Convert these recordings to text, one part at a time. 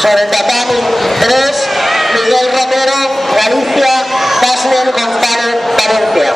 sobre el tatami. 3. Miguel Romero, Galicia, Casner González, Valencia.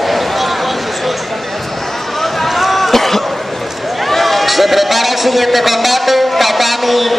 Se prepara el siguiente combate, tatami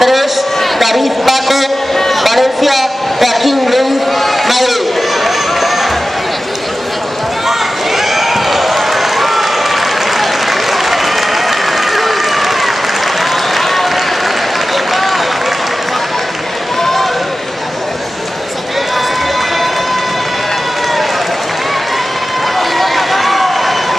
3, David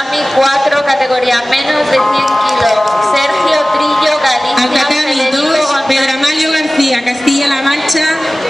Tatami 4, categoría menos de 100 kilos. Sergio Trillo, Galicia. Al tatami Federico 2, González. Pedro Amalio García, Castilla-La Mancha,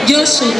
Josu.